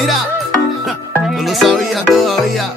Mira, no lo sabía todavía.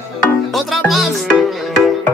Otra más.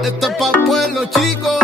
Esto es para pueblo, chicos.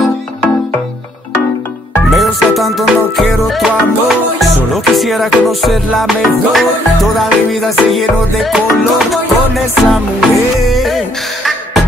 Me gusta tanto, no quiero tu amor. Solo quisiera conocerla mejor. Toda mi vida se llenó de color con esa mujer.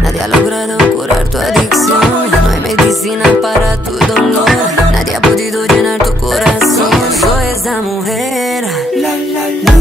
Nadie ha logrado curar tu adicción. No hay medicina para tu dolor. Nadie ha podido llenar tu corazón. Soy esa mujer. La, la, la.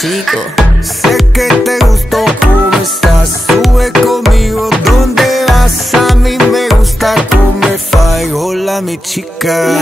Chico. Sé que te gustó cómo estás. Sube conmigo, ¿dónde vas? A mí me gusta comer fai. Hola, mi chica.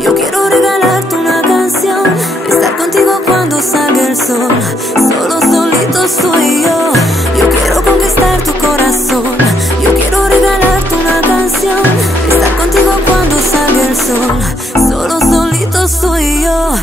Yo quiero regalarte una canción, estar contigo cuando salga el sol. Solo solito soy yo. Yo quiero conquistar tu corazón. Yo quiero regalarte una canción, estar contigo cuando salga el sol. Solo solito soy yo.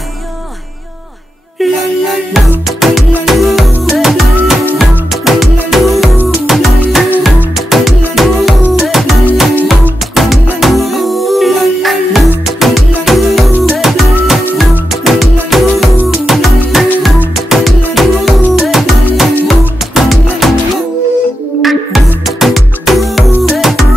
La, la, la.